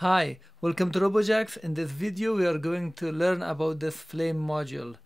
Hi, welcome to RoboJax. In this video we are going to learn about this flame module.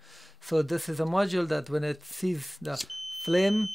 So this is a module that when it sees the flame,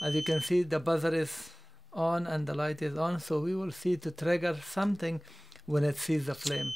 as you can see the buzzer is on and the light is on. So we will see to trigger something when it sees the flame.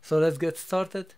So let's get started.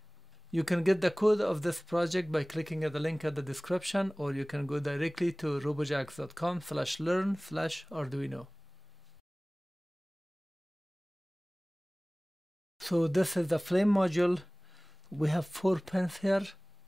You can get the code of this project by clicking at the link at the description or you can go directly to robojax.com slash learn slash arduino. So this is the flame module. We have four pins here.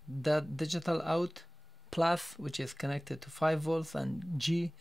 That digital out plus, which is connected to 5 volts, and G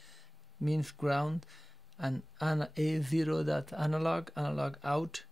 means ground, and an A0 that analog, analog out.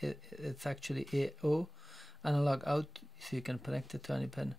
It, it's actually AO, analog out, so you can connect it to any pin.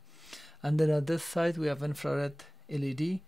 And then on this side we have infrared LED,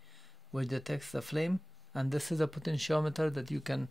which detects the flame, and this is a potentiometer that you can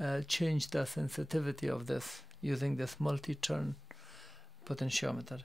uh, change the sensitivity of this using this multi-turn potentiometer.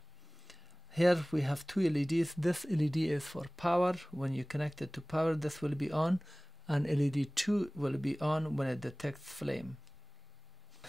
Here we have two LEDs. This LED is for power. When you connect it to power, this will be on, and LED 2 will be on when it detects flame.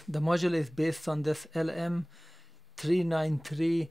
The module is based on this LM393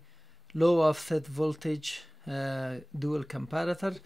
low offset voltage uh, dual comparator.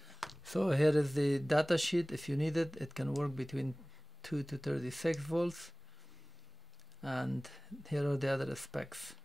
So here is the data sheet. If you need it, it can work between 2 to 36 volts and here are the other specs.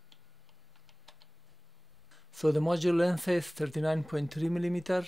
So the module length is 39.3 millimeter.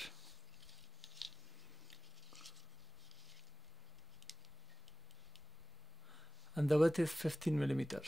And the width is 15 millimeter.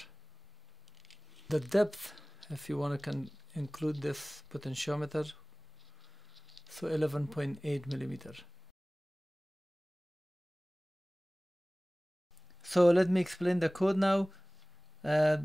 The depth if you want to can include this potentiometer. So 11.8 millimeter. So let me explain the code now uh,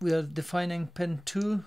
we are defining pin 2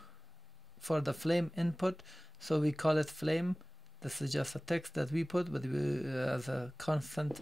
for the flame input so we call it flame. This is just a text that we put but we, uh, as a constant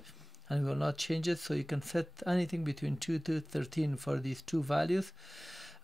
and we will not change it. So you can set anything between 2 to 13 for these two values.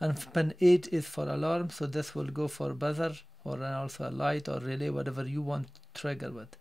And pin 8 is for alarm so this will go for buzzer or also a light or relay whatever you want to trigger with.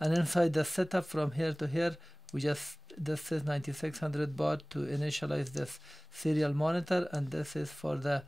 And inside the setup from here to here we just this is 9600 baud to initialize this serial monitor and this is for the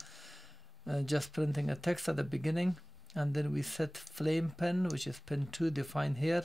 uh, just printing a text at the beginning. And then we set flame pin which is pin 2 defined here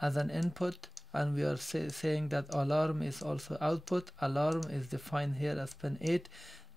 as an input. And we are say, saying that alarm is also output. Alarm is defined here as pin 8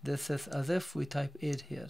this is as if we type 8 here.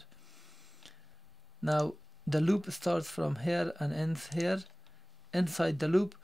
Now the loop starts from here and ends here. Inside the loop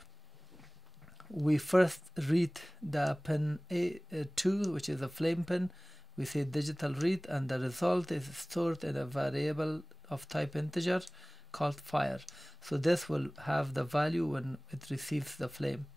we first read the pen A2 uh, which is a flame pen. we say digital read and the result is stored in a variable of type integer called fire. So this will have the value when it receives the flame.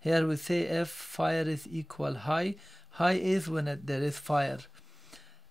Here we say if fire is equal high high is when it, there is fire.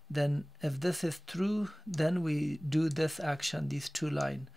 Then if this is true then we do this action these two line.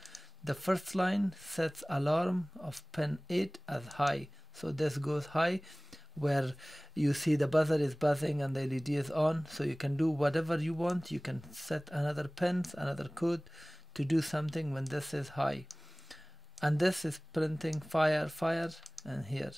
The first line sets alarm of pin 8 as high so this goes high where you see the buzzer is buzzing and the LED is on. So you can do whatever you want. You can set another pins another code to do something when this is high. And this is printing fire fire and here.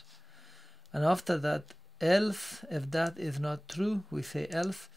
And after that else if that is not true we say else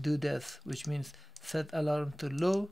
do this which means set alarm to low.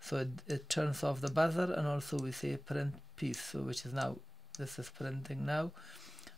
So it, it turns off the buzzer and also we say print peace so which is now this is printing now.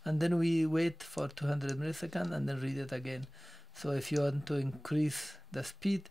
And then we wait for 200 milliseconds and then read it again. So if you want to increase the speed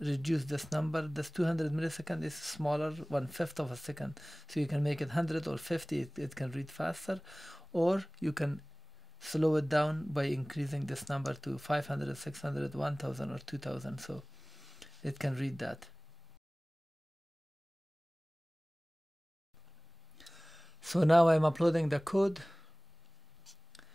reduce this number this 200 millisecond is smaller one fifth of a second. So you can make it 100 or 50 it, it can read faster. Or you can slow it down by increasing this number to 500 600 1000 or 2000 so it can read that so now I'm uploading the code.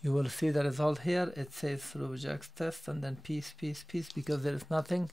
You will see the result here. It says RoboJax test and then peace peace peace because there is nothing.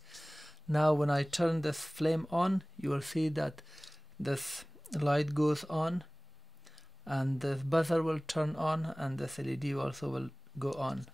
Now when I turn this flame on you will see that this light goes on and this buzzer will turn on and this LED also will go on.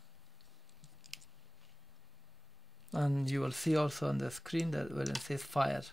And you will see also on the screen that when it says fire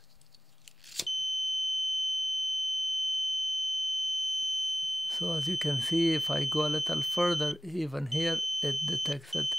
so as you can see if I go a little further even here it detects it.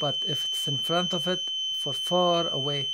But if it's in front of it for far away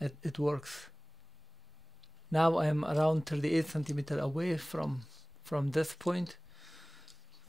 it, it works. Now I am around 38 centimeter away from from this point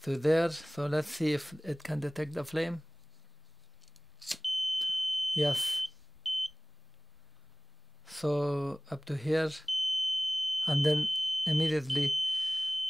to there. So let's see if it can detect the flame. Yes. So up to here and then immediately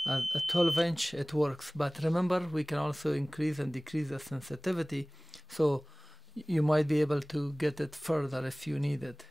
at a 12 inch it works. But remember we can also increase and decrease the sensitivity so you might be able to get it further if you need it.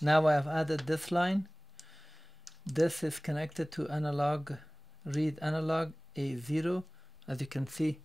Now I have added this line. This is connected to analog read analog A0 as you can see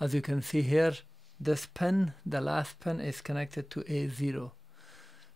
as you can see here this pin the last pin is connected to A0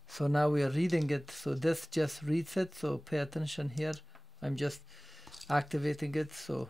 so now we are reading it. So this just reads it. So pay attention here. I'm just activating it so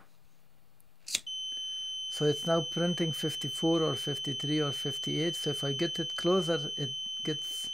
so it's now printing 54 or 53 or 58 so if I get it closer it gets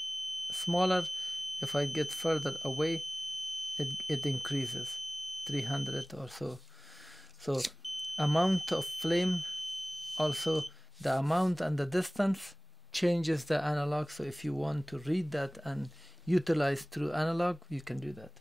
smaller. If I get further away it, it increases 300 or so. So amount of flame also the amount and the distance changes the analog so if you want to read that and utilize through analog you can do that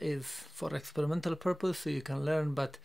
is for experimental purpose so you can learn but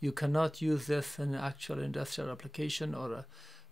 you cannot use this in an actual industrial application or a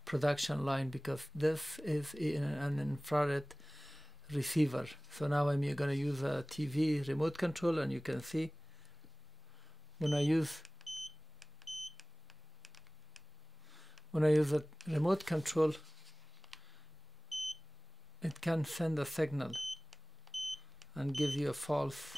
production line because this is an infrared receiver. So now I'm going to use a TV remote control and you can see when I use when I use a remote control it can send a signal and give you a false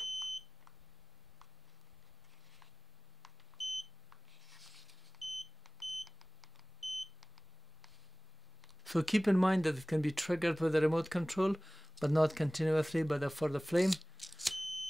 So keep in mind that it can be triggered with a remote control, but not continuously, but for the flame,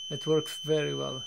it works very well.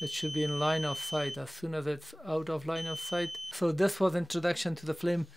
It should be in line of sight as soon as it's out of line of sight. So this was introduction to the flame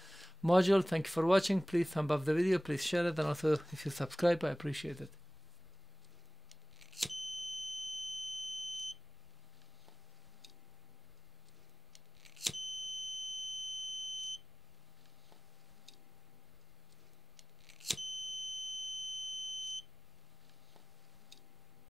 module. Thank you for watching. Please thumb up the video, please share it, and also if you subscribe, I appreciate it.